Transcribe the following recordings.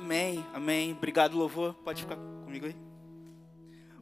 Amém, amém. Obrigado, louvor. Pode ficar comigo aí.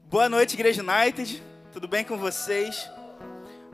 Boa noite, Igreja United. Tudo bem com vocês?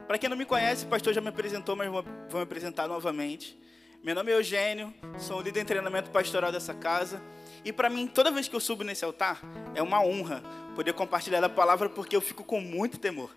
Para quem não me conhece, o pastor já me apresentou, mas vou, me apresentar novamente. Meu nome é Eugênio, sou o líder em treinamento pastoral dessa casa. E para mim, toda vez que eu subo nesse altar, é uma honra poder compartilhar a palavra, porque eu fico com muito temor.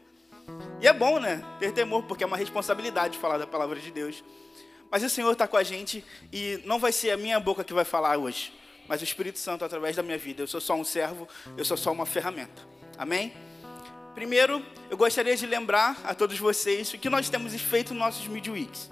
E é bom, né? Ter temor, porque é uma responsabilidade falar da palavra de Deus. Mas o Senhor está com a gente e não vai ser a minha boca que vai falar hoje mas o Espírito Santo através da minha vida. Eu sou só um servo, eu sou só uma ferramenta. Amém? Primeiro, eu gostaria de lembrar a todos vocês o que nós temos feito nos nossos midweeks.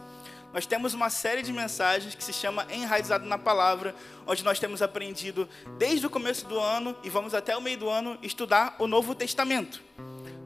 Nós temos uma série de mensagens que se chama Enraizado na Palavra, onde nós temos aprendido desde o começo do ano e vamos até o meio do ano estudar o Novo Testamento.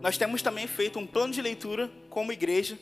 Nós temos também feito um plano de leitura como igreja,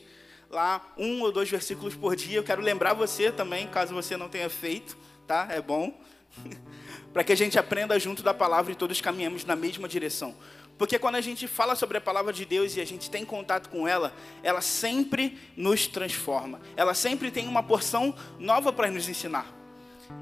lá um ou dois versículos por dia. Eu quero lembrar você também, caso você não tenha feito, tá? É bom. para que a gente aprenda junto da palavra e todos caminhemos na mesma direção. Porque quando a gente fala sobre a palavra de Deus e a gente tem contato com ela, ela sempre nos transforma. Ela sempre tem uma porção nova para nos ensinar.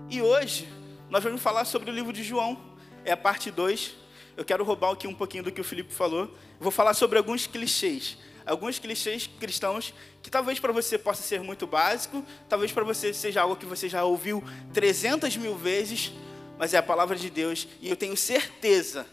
E hoje, nós vamos falar sobre o livro de João. É a parte 2. Eu quero roubar aqui um pouquinho do que o Felipe falou. vou falar sobre alguns clichês. Alguns clichês cristãos que talvez para você possa ser muito básico, talvez para você seja algo que você já ouviu 300 mil vezes, mas é a palavra de Deus e eu tenho certeza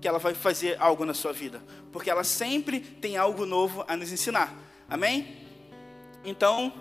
que ela vai fazer algo na sua vida, porque ela sempre tem algo novo a nos ensinar. Amém? Então,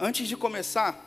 antes de começar,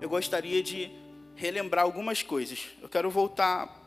eu gostaria de relembrar algumas coisas. Eu quero voltar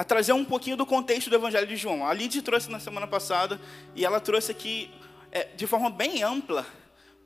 a trazer um pouquinho do contexto do Evangelho de João. A Lidy trouxe na semana passada e ela trouxe aqui é, de forma bem ampla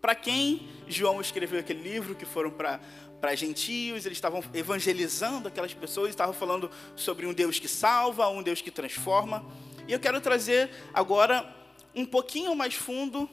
para quem João escreveu aquele livro, que foram para para gentios, eles estavam evangelizando aquelas pessoas, estavam falando sobre um Deus que salva, um Deus que transforma. E eu quero trazer agora um pouquinho mais fundo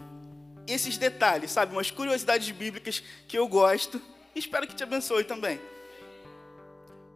esses detalhes, sabe? Umas curiosidades bíblicas que eu gosto e espero que te abençoe também.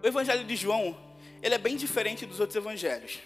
O Evangelho de João, ele é bem diferente dos outros evangelhos.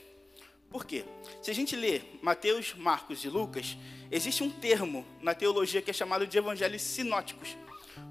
Por quê? Se a gente lê Mateus, Marcos e Lucas, existe um termo na teologia que é chamado de evangelhos sinóticos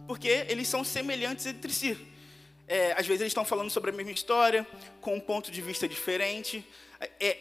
porque eles são semelhantes entre si. É, às vezes eles estão falando sobre a mesma história, com um ponto de vista diferente. É,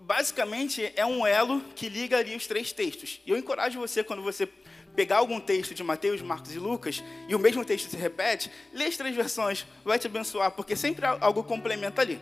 basicamente, é um elo que liga ali os três textos. E eu encorajo você, quando você pegar algum texto de Mateus, Marcos e Lucas, e o mesmo texto se repete, lê as três versões, vai te abençoar, porque sempre algo complementa ali.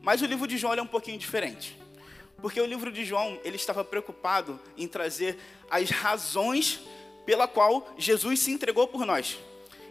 Mas o livro de João é um pouquinho diferente. Porque o livro de João, ele estava preocupado em trazer as razões pela qual Jesus se entregou por nós.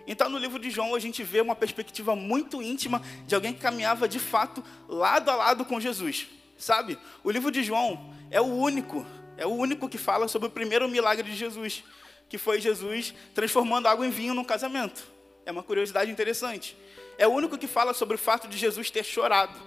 Então, no livro de João, a gente vê uma perspectiva muito íntima de alguém que caminhava de fato lado a lado com Jesus. Sabe? O livro de João é o único, é o único que fala sobre o primeiro milagre de Jesus, que foi Jesus transformando água em vinho num casamento. É uma curiosidade interessante. É o único que fala sobre o fato de Jesus ter chorado.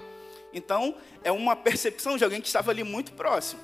Então, é uma percepção de alguém que estava ali muito próximo.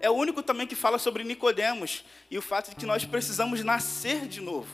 É o único também que fala sobre Nicodemos e o fato de que nós precisamos nascer de novo.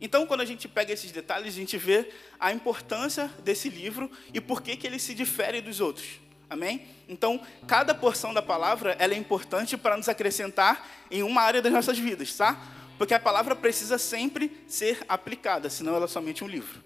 Então, quando a gente pega esses detalhes, a gente vê a importância desse livro e por que, que ele se difere dos outros. Amém? Então, cada porção da palavra ela é importante para nos acrescentar em uma área das nossas vidas, tá? Porque a palavra precisa sempre ser aplicada, senão ela é somente um livro.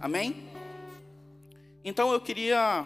Amém? Então, eu queria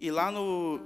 ir lá no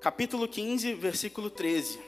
capítulo 15, versículo 13.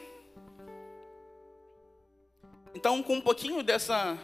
Então, com um pouquinho dessa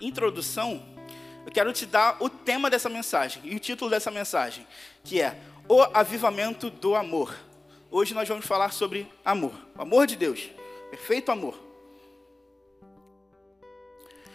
introdução, eu quero te dar o tema dessa mensagem e o título dessa mensagem, que é O Avivamento do Amor. Hoje nós vamos falar sobre amor, o amor de Deus, perfeito amor.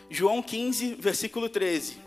João 15, versículo 13,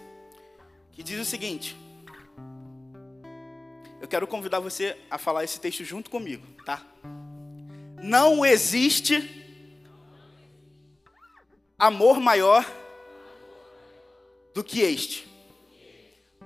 que diz o seguinte: eu quero convidar você a falar esse texto junto comigo, tá? Não existe amor maior do que este.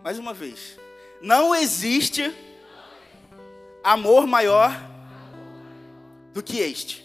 Mais uma vez. Não existe amor maior do que este.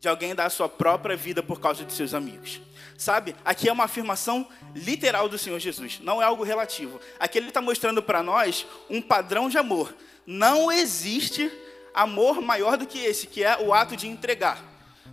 De alguém dar a sua própria vida por causa de seus amigos. Sabe? Aqui é uma afirmação literal do Senhor Jesus, não é algo relativo. Aqui ele está mostrando para nós um padrão de amor. Não existe amor maior do que esse, que é o ato de entregar,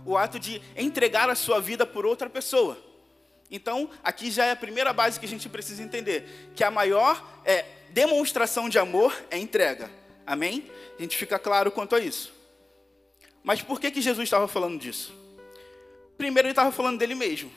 o ato de entregar a sua vida por outra pessoa. Então, aqui já é a primeira base que a gente precisa entender, que a maior é, demonstração de amor é entrega. Amém? A gente fica claro quanto a isso. Mas por que, que Jesus estava falando disso? Primeiro, ele estava falando dele mesmo.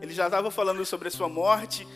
Ele já estava falando sobre a sua morte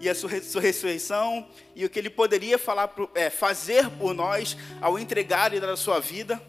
e a sua, ressurreição e o que ele poderia falar, é, fazer por nós ao entregar e dar a sua vida.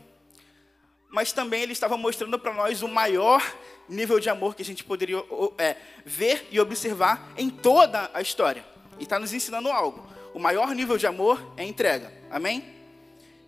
Mas também ele estava mostrando para nós o maior nível de amor que a gente poderia é, ver e observar em toda a história. E está nos ensinando algo. O maior nível de amor é entrega. Amém?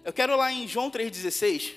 Eu quero lá em João 3,16,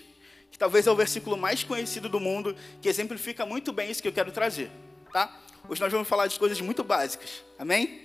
que talvez é o versículo mais conhecido do mundo, que exemplifica muito bem isso que eu quero trazer. Tá? Hoje nós vamos falar de coisas muito básicas. Amém?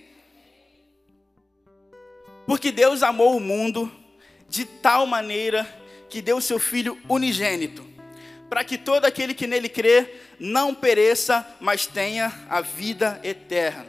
Porque Deus amou o mundo de tal maneira que deu seu Filho unigênito, para que todo aquele que nele crê não pereça, mas tenha a vida eterna.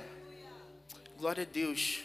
Glória a Deus.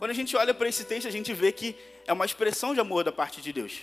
Quando a gente olha para esse texto, a gente vê que é uma expressão de amor da parte de Deus.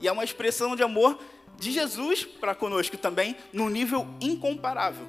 E é uma expressão de amor de Jesus para conosco também, num nível incomparável.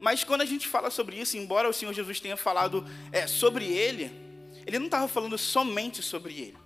Mas quando a gente fala sobre isso, embora o Senhor Jesus tenha falado é, sobre ele, ele não estava falando somente sobre ele.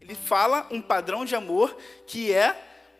Ele fala um padrão de amor que é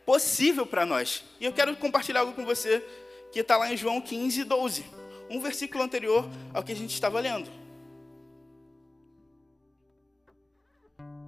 possível para nós. E eu quero compartilhar algo com você que está lá em João 15, 12. Um versículo anterior ao que a gente estava lendo.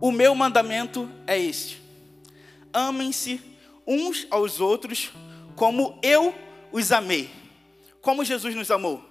O meu mandamento é este: amem-se uns aos outros como eu os amei. Como Jesus nos amou?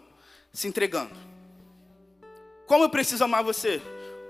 Se entregando. Como eu preciso amar você?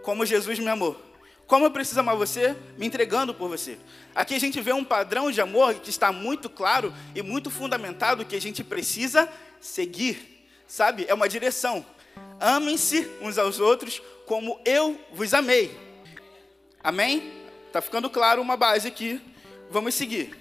Como Jesus me amou. Como eu preciso amar você? Me entregando por você. Aqui a gente vê um padrão de amor que está muito claro e muito fundamentado que a gente precisa seguir. Sabe? É uma direção. Amem-se uns aos outros como eu vos amei. Amém? Está ficando claro uma base aqui. Vamos seguir.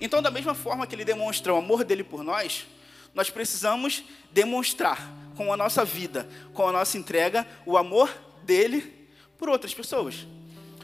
Então, da mesma forma que ele demonstra o amor dele por nós, nós precisamos demonstrar com a nossa vida, com a nossa entrega, o amor dele por outras pessoas.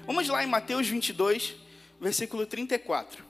Vamos lá em Mateus 22, versículo 34.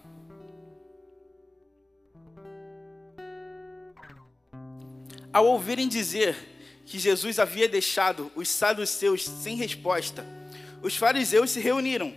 Ao ouvirem dizer que Jesus havia deixado os saduceus sem resposta, os fariseus se reuniram.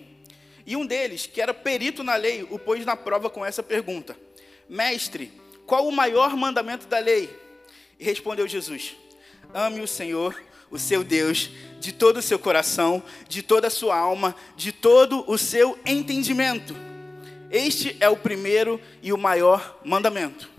E um deles, que era perito na lei, o pôs na prova com essa pergunta: Mestre, qual o maior mandamento da lei? E respondeu Jesus: Ame o Senhor, o seu Deus, de todo o seu coração, de toda a sua alma, de todo o seu entendimento. Este é o primeiro e o maior mandamento.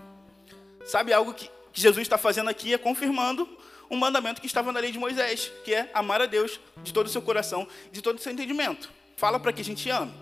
Sabe algo que Jesus está fazendo aqui é confirmando um mandamento que estava na lei de Moisés, que é amar a Deus de todo o seu coração, de todo o seu entendimento. Fala para que a gente ame,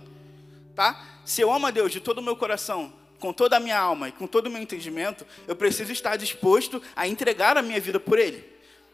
tá? Se eu amo a Deus de todo o meu coração, com toda a minha alma e com todo o meu entendimento, eu preciso estar disposto a entregar a minha vida por Ele.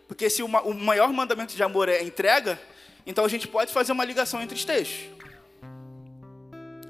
Porque se o maior mandamento de amor é entrega, então a gente pode fazer uma ligação entre os textos.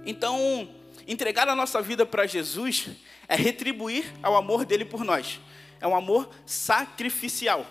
Então, entregar a nossa vida para Jesus é retribuir ao amor dele por nós. É um amor sacrificial.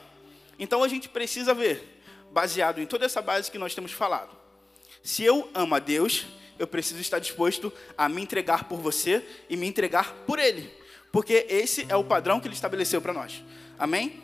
Então a gente precisa ver, baseado em toda essa base que nós temos falado. Se eu amo a Deus, eu preciso estar disposto a me entregar por você e me entregar por Ele. Porque esse é o padrão que Ele estabeleceu para nós. Amém?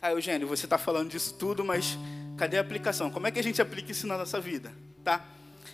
Tá, Eugênio, você está falando disso tudo, mas cadê a aplicação? Como é que a gente aplica isso na nossa vida? Tá?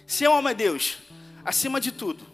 Se eu amo a Deus, acima de tudo,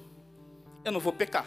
eu não vou pecar.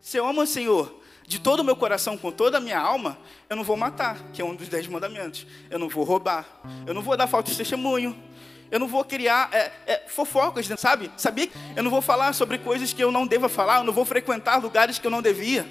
Se eu amo o Senhor de todo o meu coração, com toda a minha alma, eu não vou matar, que é um dos dez mandamentos. Eu não vou roubar. Eu não vou dar falta de testemunho. Eu não vou criar é, é, fofocas, sabe? Sabia? Eu não vou falar sobre coisas que eu não deva falar. Eu não vou frequentar lugares que eu não devia.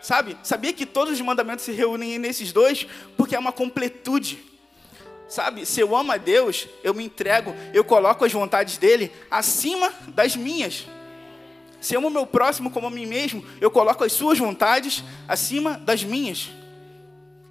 Sabe? Sabia que todos os mandamentos se reúnem nesses dois? Porque é uma completude. Sabe? Se eu amo a Deus, eu me entrego, eu coloco as vontades dele acima das minhas. Se amo o meu próximo como a mim mesmo, eu coloco as suas vontades acima das minhas.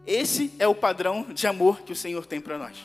Esse é o padrão de amor que o Senhor tem para nós.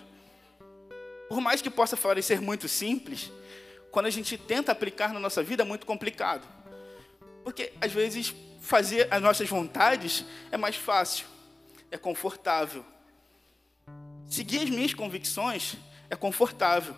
Por mais que possa parecer muito simples, quando a gente tenta aplicar na nossa vida é muito complicado. Porque às vezes fazer as nossas vontades é mais fácil, é confortável. Seguir as minhas convicções é confortável.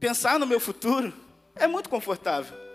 Pensar no meu futuro é muito confortável.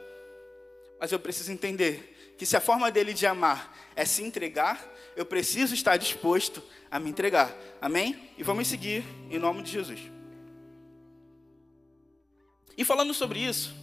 Mas eu preciso entender que se a forma dele de amar é se entregar, eu preciso estar disposto a me entregar. Amém? E vamos seguir em nome de Jesus. E falando sobre isso,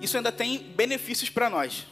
isso ainda tem benefícios para nós.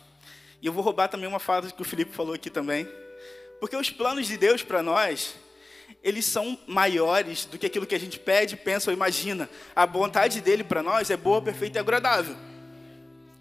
E eu vou roubar também uma fala que o Felipe falou aqui também. Porque os planos de Deus para nós, eles são maiores do que aquilo que a gente pede, pensa ou imagina. A vontade dele para nós é boa, perfeita e agradável.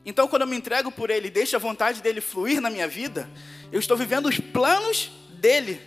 Então, quando eu me entrego por ele, deixo a vontade dele fluir na minha vida, eu estou vivendo os planos dele.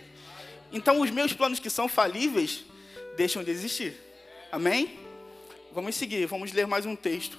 Então, os meus planos que são falíveis deixam de existir. Amém? Vamos seguir, vamos ler mais um texto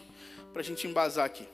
para a gente embasar aqui.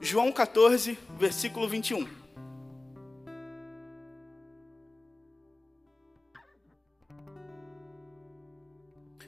João 14, versículo 21.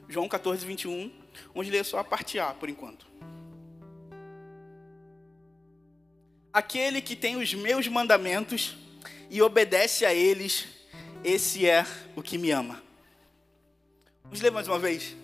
João 14, 21. Vamos ler só a parte A por enquanto. Aquele que tem os meus mandamentos e obedece a eles, esse é o que me ama. Vamos ler mais uma vez.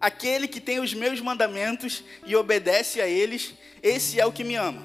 Aquele que tem os meus mandamentos e obedece a eles, esse é o que me ama.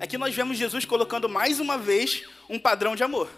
Aqui nós vemos Jesus colocando mais uma vez um padrão de amor.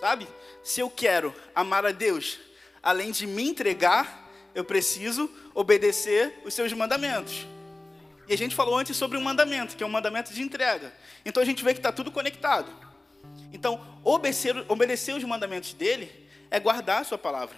Sabe? Se eu quero amar a Deus, além de me entregar, eu preciso obedecer os seus mandamentos. A gente falou antes sobre um mandamento, que é um mandamento de entrega. Então a gente vê que está tudo conectado. Então, obedecer, obedecer os mandamentos dele é guardar a sua palavra.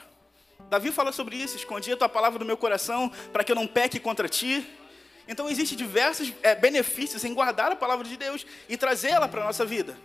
Davi fala sobre isso, escondi a tua palavra no meu coração para que eu não peque contra ti. Então existem diversos é, benefícios em guardar a palavra de Deus e trazê-la para a nossa vida.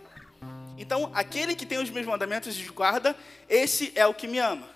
Então, aquele que tem os meus mandamentos e guarda, esse é o que me ama.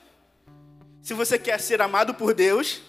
Se você quer ser amado por Deus,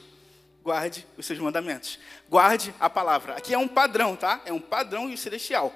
guarde os seus mandamentos. Guarde a palavra. Aqui é um padrão, tá? É um padrão celestial.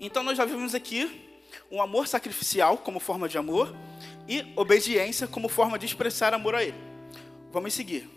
Então, nós já vimos aqui um amor sacrificial como forma de amor e obediência como forma de expressar amor a Ele. Vamos seguir.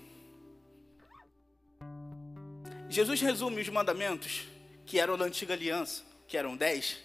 Jesus resume os mandamentos que eram da antiga aliança, que eram dez,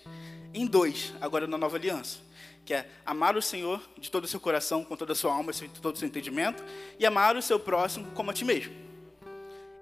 em dois, agora na nova aliança, que é amar o Senhor de todo o seu coração, com toda a sua alma, de todo o seu entendimento, e amar o seu próximo como a ti mesmo.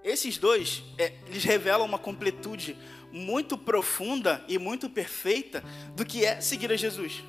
Esses dois, é, eles revelam uma completude muito profunda e muito perfeita do que é seguir a Jesus.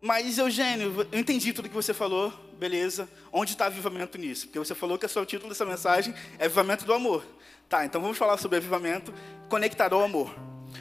Mas, Eugênio, eu entendi tudo que você falou, beleza. Onde está avivamento nisso? Porque você falou que o título dessa mensagem é Avivamento do Amor. Tá, então vamos falar sobre avivamento conectado ao amor.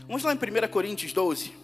Vamos lá em 1 Coríntios 12,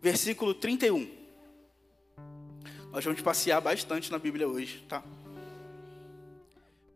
versículo 31. Nós vamos passear bastante na Bíblia hoje, tá?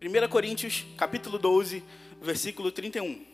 1 Coríntios, capítulo 12, versículo 31.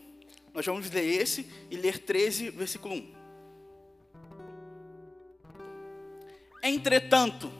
Nós vamos ler esse e ler 13, versículo 1. Entretanto,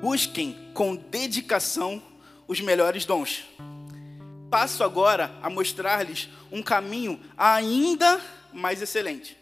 busquem com dedicação os melhores dons. Passo agora a mostrar-lhes um caminho ainda mais excelente.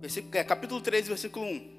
Versículo, é, capítulo 13, versículo 1.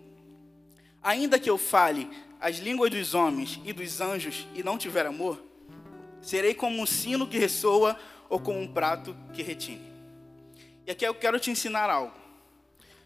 Ainda que eu fale as línguas dos homens e dos anjos e não tiver amor, serei como um sino que ressoa ou como um prato que retine. E aqui eu quero te ensinar algo.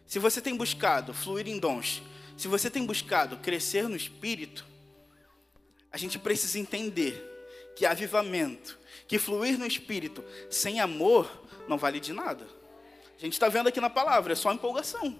Se você tem buscado fluir em dons, se você tem buscado crescer no espírito, a gente precisa entender que avivamento, que fluir no espírito sem amor não vale de nada. A gente está vendo aqui na palavra, é só empolgação.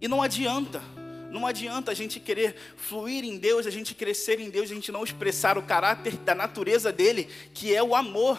E não adianta, não adianta a gente querer fluir em Deus, a gente crescer em Deus, a gente não expressar o caráter da natureza dele, que é o amor.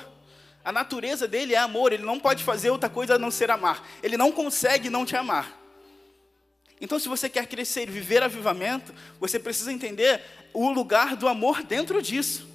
A natureza dele é amor, ele não pode fazer outra coisa a não ser amar. Ele não consegue não te amar. Então, se você quer crescer e viver avivamento, você precisa entender o lugar do amor dentro disso.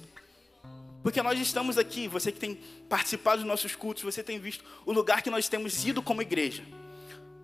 Porque nós estamos aqui, você que tem participado dos nossos cultos, você tem visto o lugar que nós temos ido como igreja.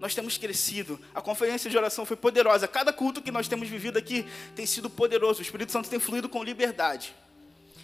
Nós temos crescido, a conferência de oração foi poderosa. Cada culto que nós temos vivido aqui tem sido poderoso. O Espírito Santo tem fluído com liberdade.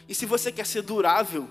E se você quer ser durável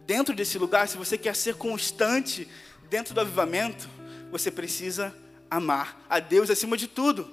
dentro desse lugar, se você quer ser constante dentro do avivamento, você precisa amar a Deus acima de tudo.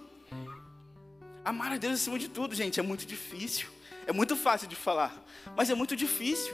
Amar a Deus acima de tudo, gente, é muito difícil. É muito fácil de falar, mas é muito difícil.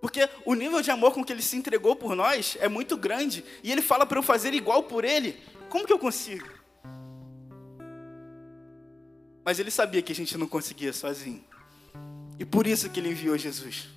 Porque o nível de amor com que ele se entregou por nós é muito grande. E ele fala para eu fazer igual por ele. Como que eu consigo? Mas ele sabia que a gente não conseguia sozinho. E por isso que ele enviou Jesus.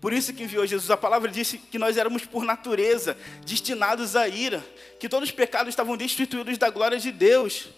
Por isso que enviou Jesus. A palavra disse que nós éramos por natureza destinados à ira, que todos os pecados estavam destituídos da glória de Deus.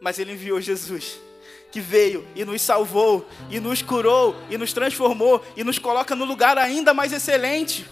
Mas ele enviou Jesus, que veio e nos salvou, e nos curou, e nos transformou, e nos coloca no lugar ainda mais excelente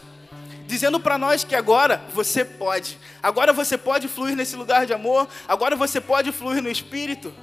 dizendo para nós que agora você pode. Agora você pode fluir nesse lugar de amor. Agora você pode fluir no Espírito.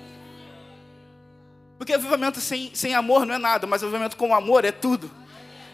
Porque avivamento sem, sem amor não é nada, mas avivamento com amor é tudo.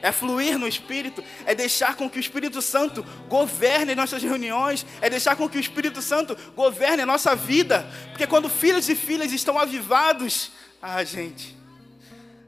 É fluir no Espírito, é deixar com que o Espírito Santo governe nossas reuniões, é deixar com que o Espírito Santo governe a nossa vida. Porque quando filhos e filhas estão avivados, ah, gente,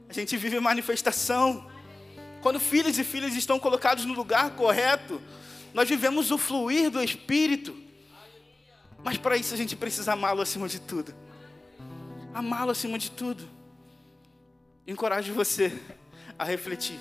a gente vive manifestação. Quando filhos e filhas estão colocados no lugar correto, nós vivemos o fluir do Espírito. Mas para isso a gente precisa amá-lo acima de tudo. Amá-lo acima de tudo. Encorajo você a refletir.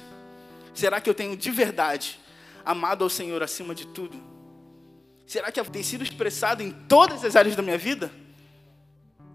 Será que eu tenho de verdade amado ao Senhor acima de tudo? Será que tem sido expressado em todas as áreas da minha vida?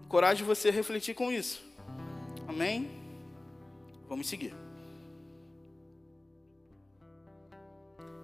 Encorajo você refletir com isso. Amém? Vamos seguir.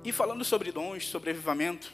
E falando sobre dons, sobre avivamento,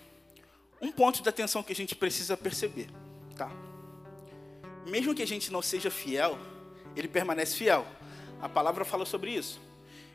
um ponto de atenção que a gente precisa perceber, tá? Mesmo que a gente não seja fiel, ele permanece fiel. A palavra fala sobre isso.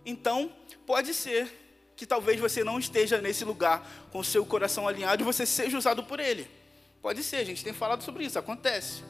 Então, pode ser que talvez você não esteja nesse lugar com o seu coração alinhado e você seja usado por ele. Pode ser, a gente tem falado sobre isso, acontece.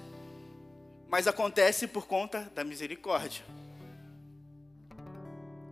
Mas acontece por conta da misericórdia.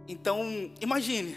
Então, imagine,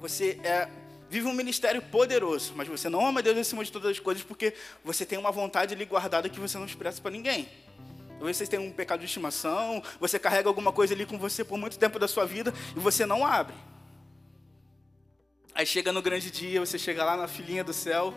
você é, vive um ministério poderoso, mas você não ama Deus acima de todas as coisas porque você tem uma vontade ali guardada que você não expressa para ninguém. Talvez você tenha um pecado de estimação, você carrega alguma coisa ali com você por muito tempo da sua vida e você não abre. Aí chega no grande dia, você chega lá na filhinha do céu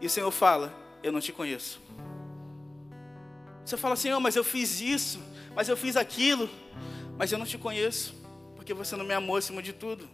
e o Senhor fala: Eu não te conheço. Você fala, Senhor, mas eu fiz isso, mas eu fiz aquilo, mas eu não te conheço, porque você não me amou acima de tudo.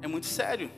É muito sério.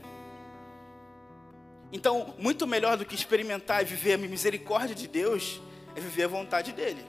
Então, muito melhor do que experimentar e viver a misericórdia de Deus é viver a vontade dele.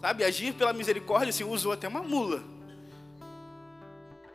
Sabe, agir pela misericórdia se usou até uma mula.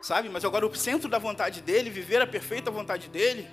Sabe, mas agora o centro da vontade dele, viver a perfeita vontade dele,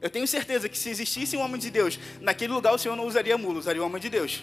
eu tenho certeza que se existisse um homem de Deus, naquele lugar o Senhor não usaria mula, usaria o homem de Deus.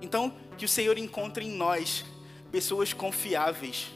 Então, que o Senhor encontre em nós pessoas confiáveis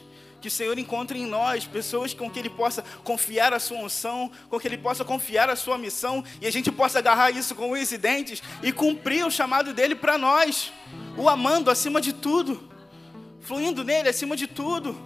que o Senhor encontre em nós pessoas com que Ele possa confiar a sua unção, com que Ele possa confiar a sua missão, e a gente possa agarrar isso com os dentes e cumprir o chamado dele para nós, o amando acima de tudo, fluindo nele acima de tudo,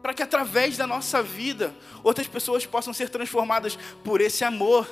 para que através da nossa vida outras pessoas possam ser transformadas por esse amor.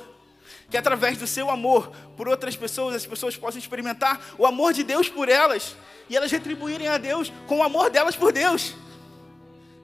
Que através do seu amor por outras pessoas, as pessoas possam experimentar o amor de Deus por elas e elas retribuírem a Deus com o amor delas por Deus.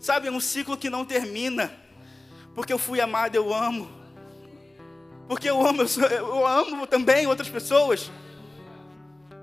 Sabe, é um ciclo que não termina. Porque eu fui amado, eu amo. Porque eu amo, eu, sou, eu amo também outras pessoas.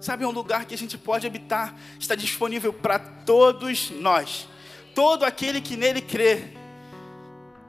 Sabe, é um lugar que a gente pode habitar, está disponível para todos nós. Todo aquele que nele crê.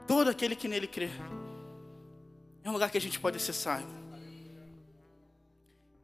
Todo aquele que nele crê. É um lugar que a gente pode acessar.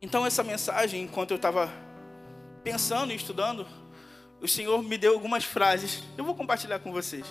Então, essa mensagem, enquanto eu estava pensando e estudando, o Senhor me deu algumas frases. Eu vou compartilhar com vocês.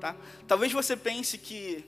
Tá? Talvez você pense que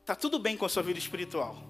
está tudo bem com a sua vida espiritual.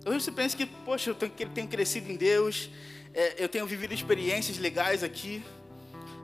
Talvez você pense que, poxa, eu tenho crescido em Deus, é, eu tenho vivido experiências legais aqui.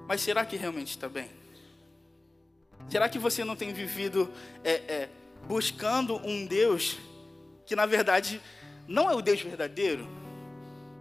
Mas será que realmente está bem? Será que você não tem vivido é, é, buscando um Deus que, na verdade, não é o Deus verdadeiro?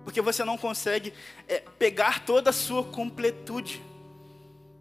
Porque você não consegue é, pegar toda a sua completude.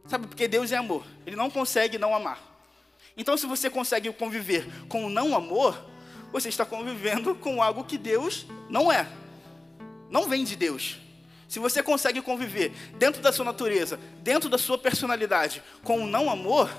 Sabe, porque Deus é amor. Ele não consegue não amar. Então, se você consegue conviver com o não amor, você está convivendo com algo que Deus não é. Não vem de Deus. Se você consegue conviver dentro da sua natureza, dentro da sua personalidade, com o não amor,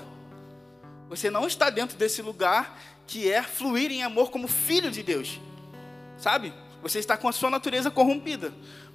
você não está dentro desse lugar que é fluir em amor como filho de Deus. Sabe? Você está com a sua natureza corrompida.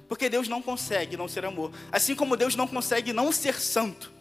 Porque Deus não consegue não ser amor. Assim como Deus não consegue não ser santo.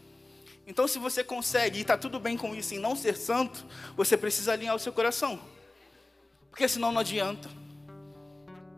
Então, se você consegue e está tudo bem com isso em não ser santo, você precisa alinhar o seu coração. Porque senão não adianta.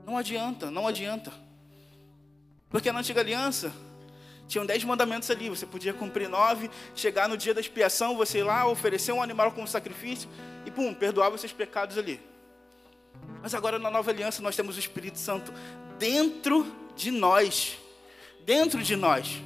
Não adianta, não adianta. Porque na antiga aliança, Tinham dez mandamentos ali, você podia cumprir nove, chegar no dia da expiação, você ir lá, oferecer um animal como sacrifício e pum, perdoava seus pecados ali. Mas agora na nova aliança nós temos o Espírito Santo dentro de nós. Dentro de nós.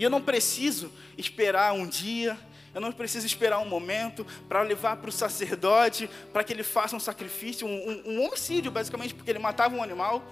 E eu não preciso esperar um dia, eu não preciso esperar um momento para levar para o sacerdote, para que ele faça um sacrifício, um, um, um homicídio, basicamente, porque ele matava um animal,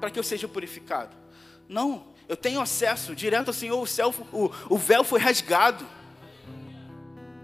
para que eu seja purificado. Não, eu tenho acesso direto ao Senhor, o, céu, o, o véu foi rasgado.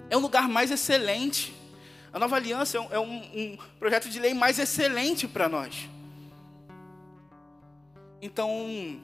É um lugar mais excelente. A nova aliança é um, é um, um projeto de lei mais excelente para nós. Então,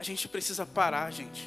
a gente precisa parar, gente,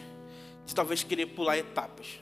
de talvez querer pular etapas.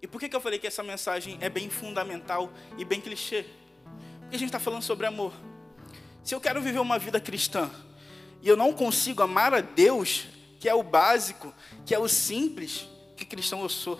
E por que, que eu falei que essa mensagem é bem fundamental e bem clichê? Porque a gente está falando sobre amor. Se eu quero viver uma vida cristã e eu não consigo amar a Deus, que é o básico, que é o simples, que cristão eu sou?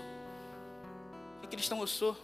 Que cristão eu sou?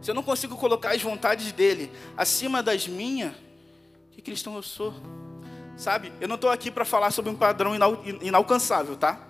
Se eu não consigo colocar as vontades dele acima das minhas, que cristão eu sou? Sabe? Eu não estou aqui para falar sobre um padrão inal inalcançável, tá?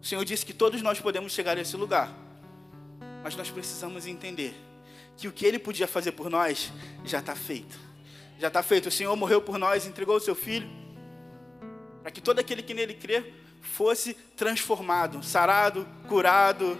O Senhor disse que todos nós podemos chegar a esse lugar. Mas nós precisamos entender que o que Ele podia fazer por nós já está feito. Já está feito. O Senhor morreu por nós, entregou o seu Filho, para que todo aquele que nele crê fosse transformado, sarado, curado.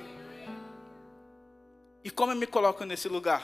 E como eu me coloco nesse lugar?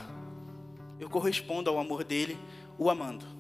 Eu correspondo ao amor dele, o amando.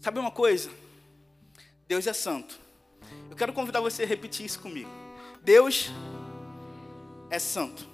Sabe uma coisa? Deus é santo. Eu quero convidar você a repetir isso comigo. Deus é santo.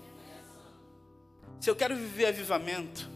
Se eu quero viver avivamento,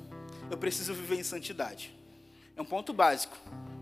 eu preciso viver em santidade. É um ponto básico.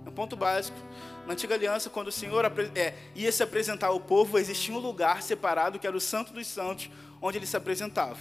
É um ponto básico. Na antiga aliança, quando o Senhor é, ia se apresentar ao povo, existia um lugar separado que era o Santo dos Santos, onde ele se apresentava.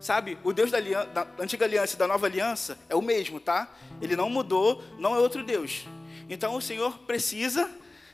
Sabe, o Deus da, aliança, da antiga aliança e da nova aliança é o mesmo, tá? Ele não mudou, não é outro Deus. Então o Senhor precisa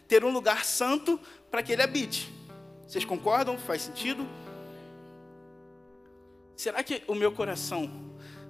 ter um lugar santo para que ele habite. Vocês concordam? Faz sentido? Será que o meu coração,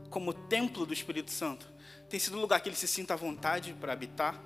como templo do Espírito Santo, tem sido um lugar que ele se sinta à vontade para habitar?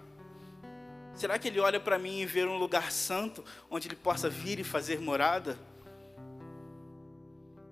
Será que ele olha para mim e vê um lugar santo onde ele possa vir e fazer morada?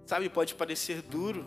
Sabe, pode parecer duro,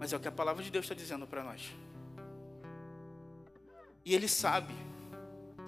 mas é o que a palavra de Deus está dizendo para nós. E ele sabe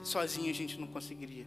sozinho a gente não conseguiria.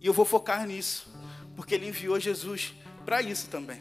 E eu vou focar nisso, porque Ele enviou Jesus para isso também.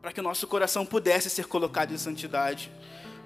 Para que o nosso coração pudesse ser colocado em santidade,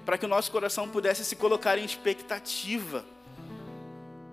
para que o nosso coração pudesse se colocar em expectativa.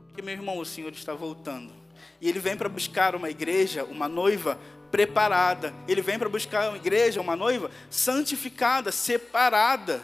Porque, meu irmão, o Senhor está voltando. E Ele vem para buscar uma igreja, uma noiva preparada. Ele vem para buscar uma igreja, uma noiva santificada, separada.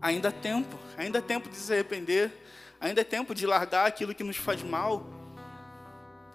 Ainda há tempo, ainda há tempo de se arrepender. Ainda é tempo de largar aquilo que nos faz mal.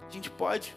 A gente pode.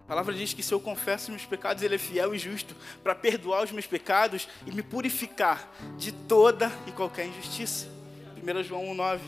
A palavra diz que se eu confesso meus pecados, Ele é fiel e justo para perdoar os meus pecados e me purificar de toda e qualquer injustiça. 1 João 1,9.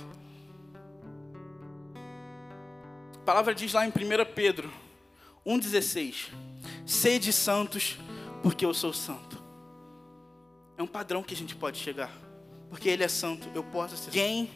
A palavra diz lá em 1 Pedro 1,16: Sede santos, porque eu sou santo. É um padrão que a gente pode chegar porque Ele é santo, eu posso ser. Quem?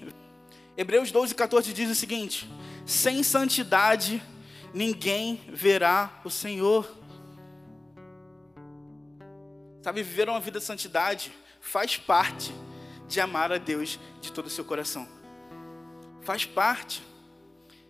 Hebreus 12, 14 diz o seguinte: sem santidade ninguém verá o Senhor. Sabe, viver uma vida de santidade faz parte de amar a Deus de todo o seu coração. Faz parte.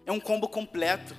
É um combo completo.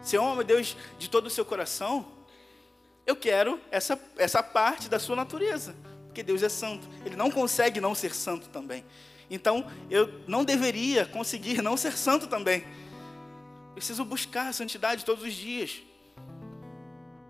Se ama a Deus de todo o seu coração, eu quero essa, essa parte da sua natureza porque Deus é santo. Ele não consegue não ser santo também. Então, eu não deveria conseguir não ser santo também. Preciso buscar a santidade todos os dias.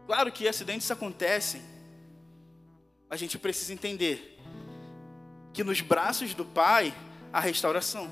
Claro que acidentes acontecem. A gente precisa entender que nos braços do Pai há restauração.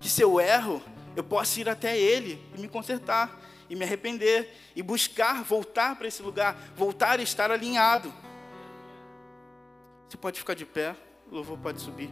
Que se eu erro, eu posso ir até Ele e me consertar, e me arrepender, e buscar voltar para esse lugar, voltar a estar alinhado. Você pode ficar de pé, o louvor pode subir.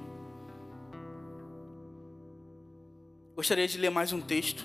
Gostaria de ler mais um texto.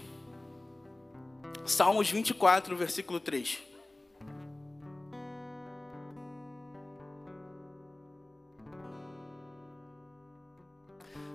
Salmos 24, versículo 3.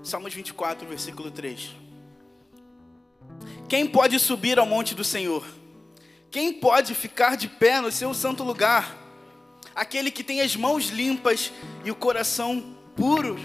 Salmos 24, versículo 3. Quem pode subir ao monte do Senhor? Quem pode ficar de pé no seu santo lugar? Aquele que tem as mãos limpas e o coração puro.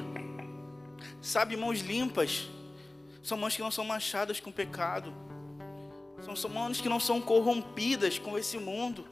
Sabe, mãos limpas são mãos que não são manchadas com pecado. São, são mãos que não são corrompidas com esse mundo.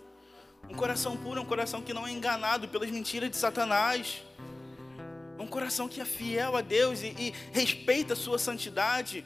Um coração puro é um coração que não é enganado pelas mentiras de Satanás. É um coração que é fiel a Deus e, e respeita a sua santidade.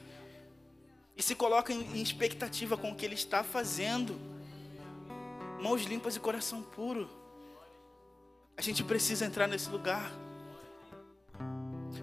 E se coloca em, em expectativa com o que Ele está fazendo. Mãos limpas e coração puro. A gente precisa entrar nesse lugar.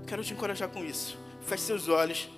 Quero te encorajar com isso. Feche seus olhos.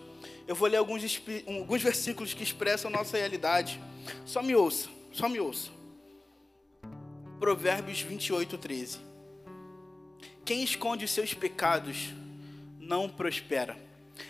Eu vou ler alguns, alguns versículos que expressam nossa realidade. Só me ouça, só me ouça. Provérbios 28, 13. Quem esconde seus pecados não prospera,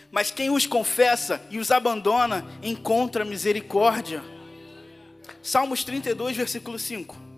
mas quem os confessa e os abandona encontra misericórdia. Salmos 32, versículo 5.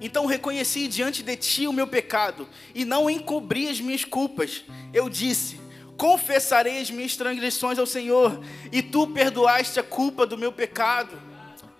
Então reconheci diante de ti o meu pecado e não encobri as minhas culpas. Eu disse: Confessarei as minhas transgressões ao Senhor, e tu perdoaste a culpa do meu pecado.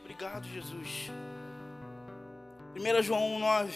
Obrigado, Jesus. 1 João 1,9.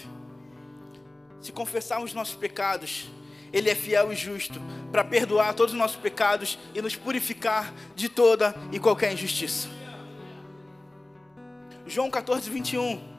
Se confessarmos nossos pecados, Ele é fiel e justo para perdoar todos os nossos pecados e nos purificar de toda e qualquer injustiça. João 14, 21.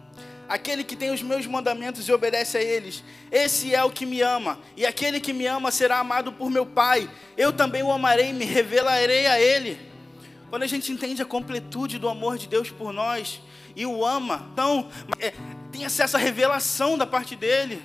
Aquele que tem os meus mandamentos e obedece a eles, esse é o que me ama, e aquele que me ama será amado por meu Pai. Eu também o amarei e me revelarei a ele. Quando a gente entende a completude do amor de Deus por nós e o ama, então é, tem acesso à revelação da parte dele.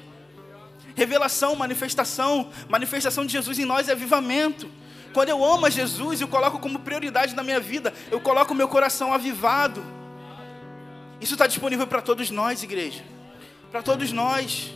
Revelação, manifestação, manifestação de Jesus em nós é avivamento. Quando eu amo a Jesus e o coloco como prioridade na minha vida, eu coloco meu coração avivado. Isso está disponível para todos nós, igreja. Para todos nós.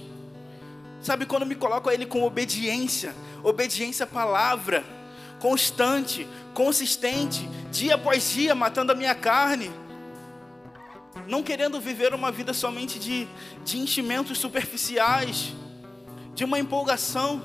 Sabe quando me coloco a Ele com obediência, obediência à palavra, constante, consistente, dia após dia, matando a minha carne. Não querendo viver uma vida somente de, de enchimentos superficiais, de uma empolgação,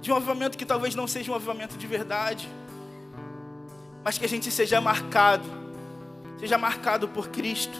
de um avivamento que talvez não seja um avivamento de verdade, mas que a gente seja marcado, seja marcado por Cristo,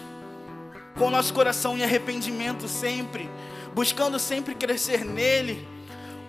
com nosso coração em arrependimento sempre, buscando sempre crescer nele.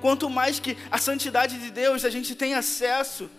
Quanto mais que a santidade de Deus a gente tem acesso,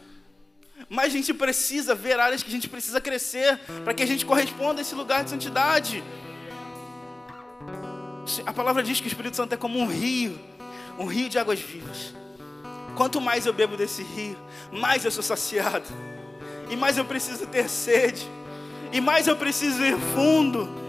mas a gente precisa ver áreas que a gente precisa crescer para que a gente corresponda a esse lugar de santidade. A palavra diz que o Espírito Santo é como um rio, um rio de águas vivas. Quanto mais eu bebo desse rio, mais eu sou saciado, e mais eu preciso ter sede, e mais eu preciso ir fundo.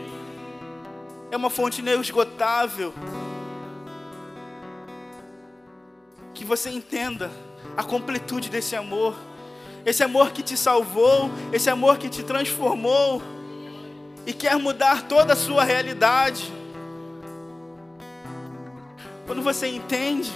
É uma fonte inesgotável. Que você entenda a completude desse amor esse amor que te salvou, esse amor que te transformou e quer mudar toda a sua realidade. Quando você entende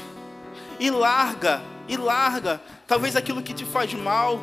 e larga, e larga, talvez aquilo que te faz mal,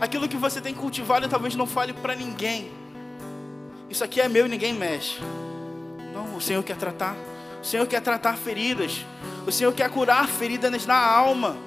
aquilo que você tem cultivado, talvez não fale para ninguém. Isso aqui é meu e ninguém mexe. Não, o Senhor quer tratar. O Senhor quer tratar feridas. O Senhor quer curar feridas na alma.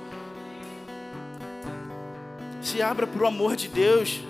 Se abra para o amor de Deus.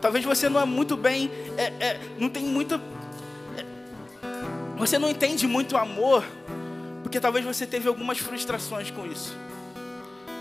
Talvez você não é muito bem, é, é, não tem muita. É, você não entende muito amor, porque talvez você teve algumas frustrações com isso.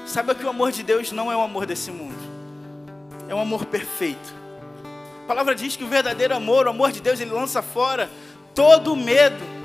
Saiba que o amor de Deus não é o amor desse mundo, é um amor perfeito. A palavra diz que o verdadeiro amor, o amor de Deus, ele lança fora todo medo.